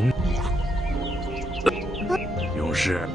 同勇士。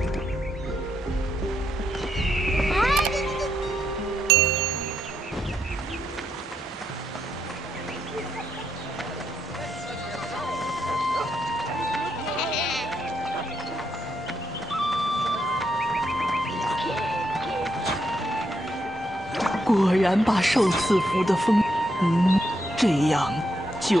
把受赐福的风，嗯，这样就。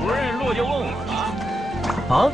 不认路就问我了。啊？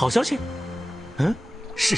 好消息，嗯，是。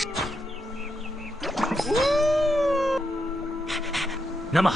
那么，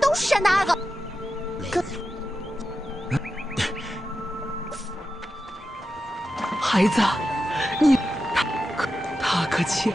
都是山大哥哥，孩子，你他可他可欠。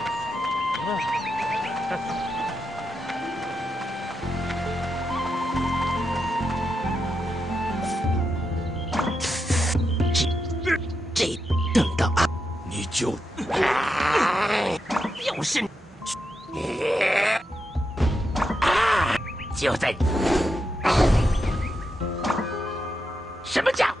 什么家伙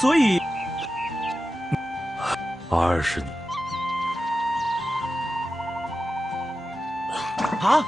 所以，二十年。啊，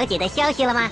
小姐的消息了吗？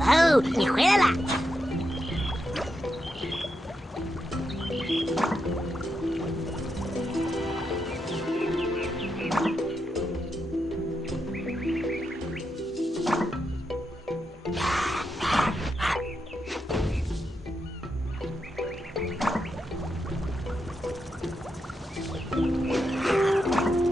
哦，你回来了。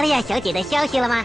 利亚小姐的消息了吗？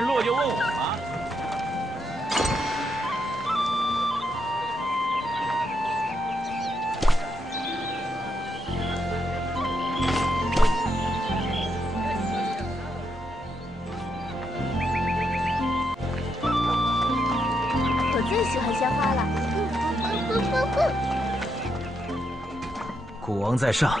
王在上。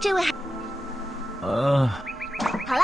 这位还……呃，好了，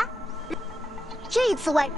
这一次外。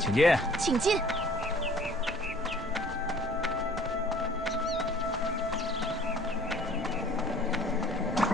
请进，请进。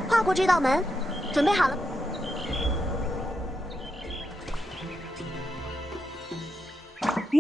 跨过这道门，准备好了。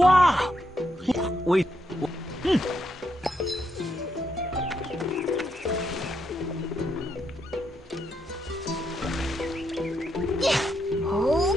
哇！我我嗯。哦，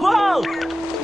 哇哦！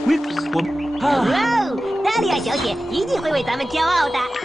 我我啊！哇哦，达利亚小姐一定会为咱们骄傲的。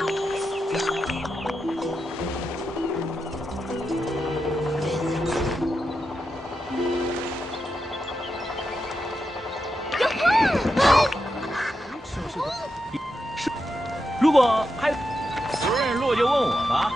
如果还不认路就问我吧。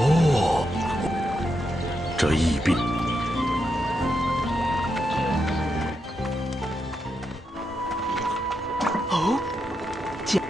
哦，这疫病，哦，将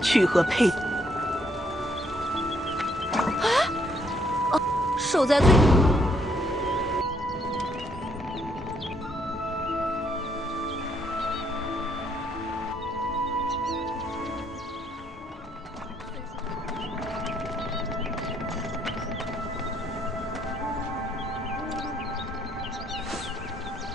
去和佩守在最。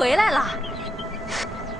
回来了！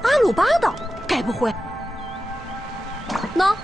阿鲁巴岛，该不会？喏，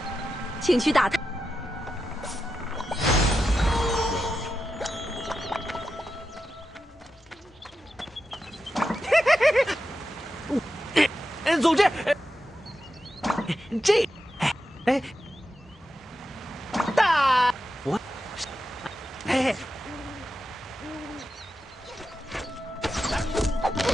请去打探。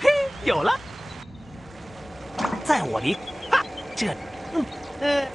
嘿，有了！在我离，哈，这，嗯，呃，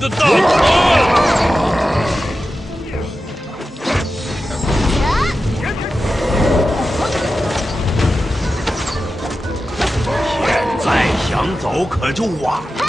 的大餐。现在想走可就晚了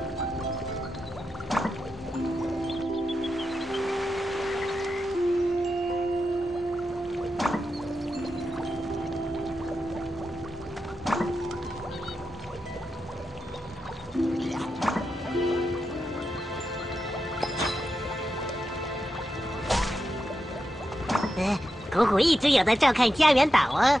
我一直有在照看家园岛哦。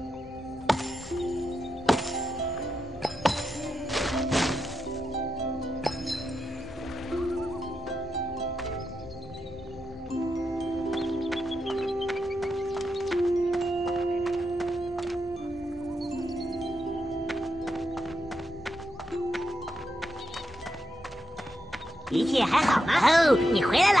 一切还好吗？哦，你回来了！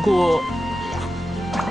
不过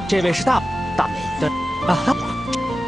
这位是大大的啊，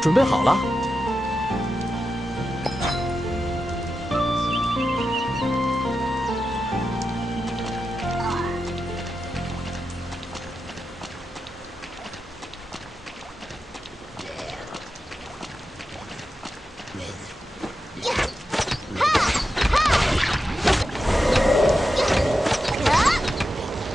准备好了。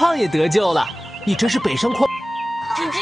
胖也得救了，你真是北上广。吱吱，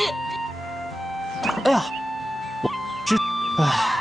哎呀，我这，哎。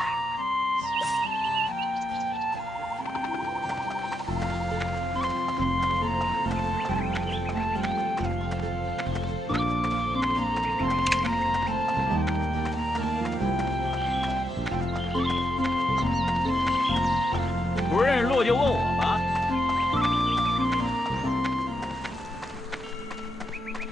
不认识路就问。我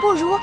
不如